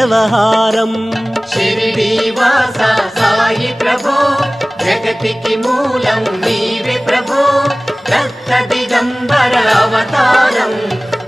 వ్యవహారం. షిరిడి వాస సాయి ప్రభో జగతికి మూలం నీవే ప్రభో దత్త దిగంబర అవతారం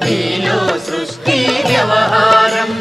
నీలో సృష్టి వ్యవహారం.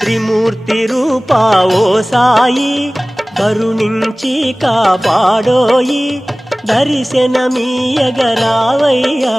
త్రిమూర్తి రూపా ఓ సాయి కరుణించి కాపాడోయి దర్శనమీయగరావయ్యా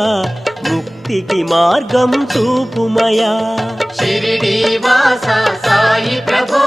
ముక్తికి మార్గం చూపుమయా షిరిడి వాస సాయి ప్రభో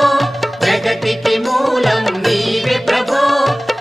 జగతికి మూలం నీవే ప్రభో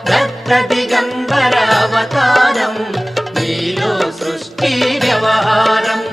దత్త దిగంబర అవతారం నీలో సృష్టి వ్యవహారం.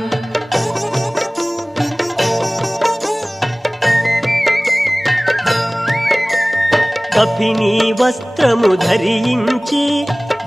కఫిని వస్త్రము ధరించి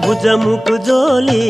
ভুজা মুখ জলি